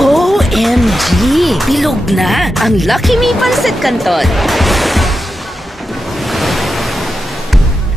OMG! Bilog na ang Lucky Me Pancit Canton.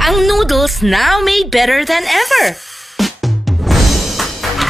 Ang noodles now made better than ever.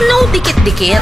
No dikit-dikit.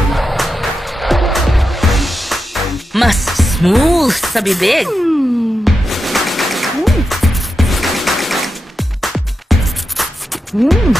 Mas smooth sa bibig. Hmm. Hmm.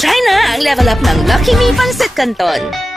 Try na ang level up ng Lucky Me Pancit Canton.